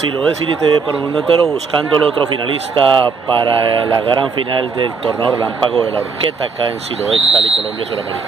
de City TV por el mundo entero buscando el otro finalista para la gran final del torneo relámpago de la Orqueta acá en Siloé, Cali, Colombia, Sudamérica.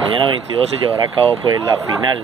Mañana 22 se llevará a cabo pues la final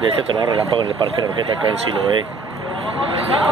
de este torneo relámpago en el Parque de la Orqueta acá en Siloé.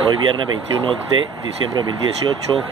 Hoy viernes 21 de diciembre de 2018.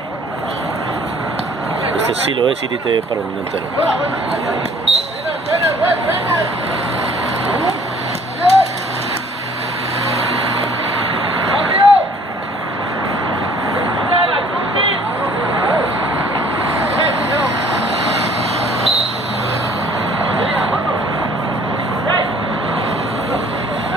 Este es Siloé City TV para el mundo entero.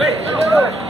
Este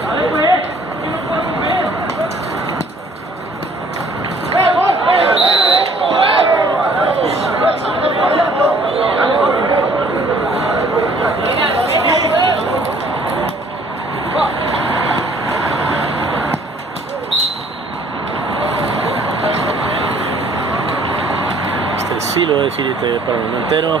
sí lo City TV para el entero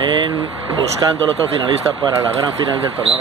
en buscando el otro finalista para la gran final del torneo